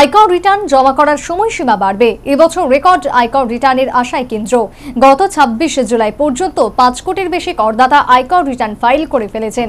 আয়কর রিটার্ন জমা করার সময়সীমা বাড়বে। এবছর রেকর্ড আয়কর রিটার্নের আশায় কেন্দ্র। গত ছাব্বিশে জুলাই পর্যন্ত পাঁচ কোটির বেশি করদাতা আয়কর রিটার্ন ফাইল করে ফেলেছেন।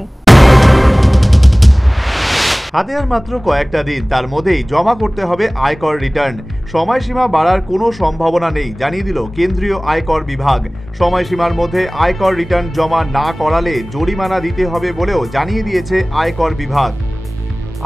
হাতে আর মাত্র কয়েকটা দিন, তার মধ্যেই জমা করতে হবে আয়কর রিটার্ন। সময়সীমা বাড়ার কোনো সম্ভাবনা নেই, জানিয়ে দিল কেন্দ্রীয় আয়কর বিভাগ। সময়সীমার মধ্যে আয়কর রিটার্ন জমা না করালে জরিমানা দিতে হবে বলেও জানিয়ে দিয়েছে আয়কর বিভাগ।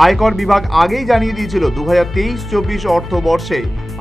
আয়কর বিভাগ আগেই জানিয়ে দিয়েছিল দু হাজার তেইশ চব্বিশ অর্থবর্ষে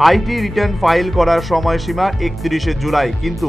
আইটি রিটার্ন ফাইল করার সময়সীমা একত্রিশে জুলাই। কিন্তু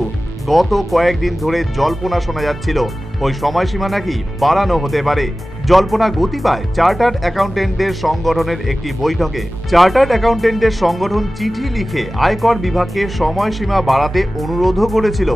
গত কয়েকদিন ধরে জল্পনা শোনা যাচ্ছিল, ওই সময়সীমা নাকি বাড়ানো হতে পারে। জল্পনা গতি পায় চার্টার্ড অ্যাকাউন্টেন্টদের সংগঠনের একটি বৈঠকে। চার্টার্ড অ্যাকাউন্টেন্টদের সংগঠন চিঠি লিখে আয়কর বিভাগকে সময়সীমা বাড়াতে অনুরোধও করেছিল।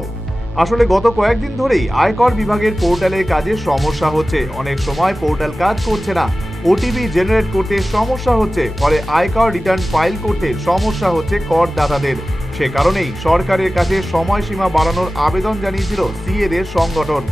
আসলে গত কয়েকদিন ধরেই আয়কর বিভাগের পোর্টালের কাজে সমস্যা হচ্ছে। অনেক সময় পোর্টাল কাজ করছে না। ওটিপি জেনারেট করতে সমস্যা হচ্ছে, ফলে আয়কর রিটার্ন ফাইল করতে সমস্যা হচ্ছে করদাতাদের। সে কারণেই সরকারের কাছে সময়সীমা বাড়ানোর আবেদন জানিয়েছিল সিএদের সংগঠন।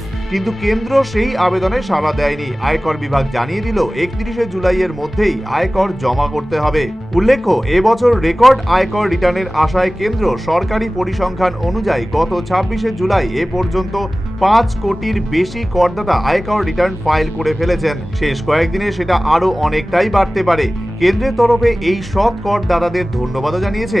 কিন্তু কেন্দ্র সেই আবেদনে সাড়া দেয়নি। আয়কর বিভাগ জানিয়ে দিল, একত্রিশে জুলাইয়ের মধ্যেই আয়কর জমা করতে হবে। উল্লেখ্য, এবছর রেকর্ড আয়কর রিটার্নের আশায় কেন্দ্র সরকারি পরিসংখ্যান অনুযায়ী গত ছাব্বিশে জুলাই এ পর্যন্ত পাঁচ কোটির বেশি করদাতা আয়কর রিটার্ন ফাইল করে ফেলেছেন। শেষ কয়েকদিনে সেটা আরও অনেকটাই বাড়তে পারে। কেন্দ্রের তরফে এই সৎ করদাতাদের ধন্যবাদও জানিয়েছে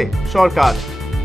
সরকার।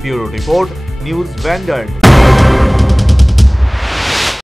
Bureau report, News Vanguard.